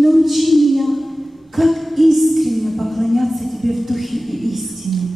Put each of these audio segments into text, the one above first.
научи меня, как искренне поклоняться Тебе в духе и истине.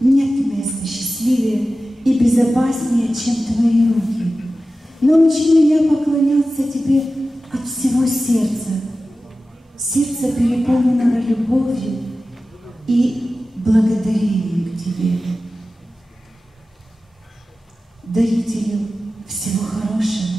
Нет места счастливее и безопаснее, чем Твои руки. Научи меня поклоняться Тебе от всего сердца. Сердце переполненного любовью и благодарением к Тебе. Дарителю всего хорошего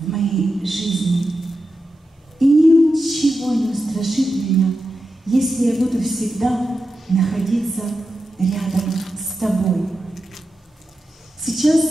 в моей жизни. Устрашит меня, если я буду всегда находиться рядом с тобой. Сейчас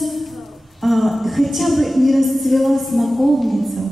а, хотя бы не расцвела смоковница,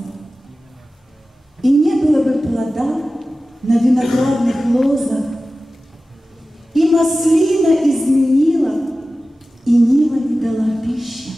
и не было бы плода на виноградных лозах, и маслина изменила, и нива не дала пищи.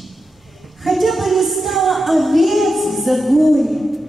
Хотя бы не стало овец в загоне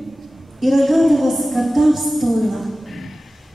и рогатого скота в стойлах,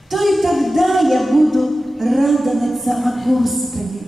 то и тогда я буду радоваться о Господе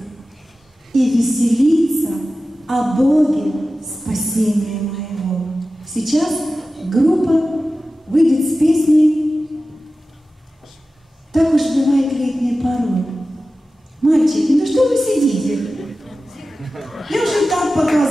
и веселиться о Боге спасения моего. Сейчас группа выйдет с песней «Так уж бывает летний порой». Мальчики, ну что вы сидите? Я уже так показываю,